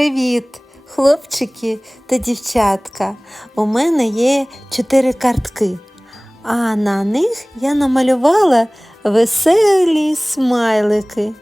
Привіт, хлопчики та дівчатка. У мене є чотири картки, а на них я намалювала веселі смайлики.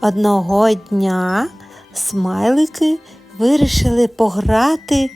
Одного дня смайлики вирішили пограти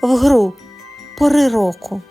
в гру пори року.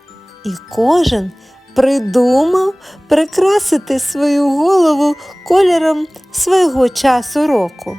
І кожен придумав прикрасити свою голову кольором свого часу року.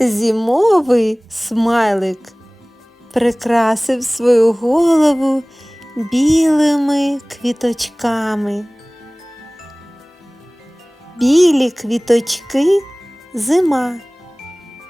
Зімовий смайлик прикрасив свою голову білими квіточками. Білі квіточки зима,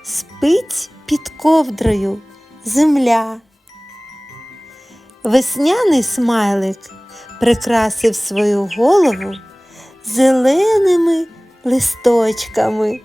спить під ковдрою земля. Весняний смайлик прикрасив свою голову зеленими листочками.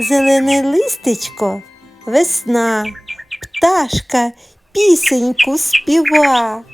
Зелене листечко весна, пташка пісеньку співа.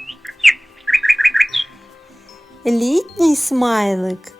Літній смайлик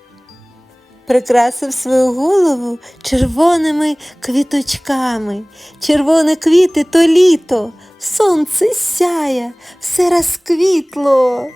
прикрасив свою голову червоними квіточками. Червоні квіти то літо, сонце сяє, все розквітло.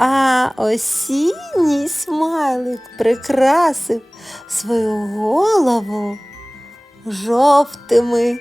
А осінній смайлик прикрасив свою голову жовтими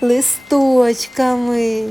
листочками.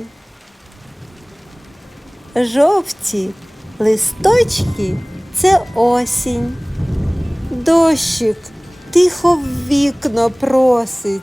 Жовті листочки це осінь. Дощик тихо в вікно просить.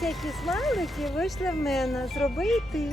Всякі смайлики вийшли в мене. Зроби і ти.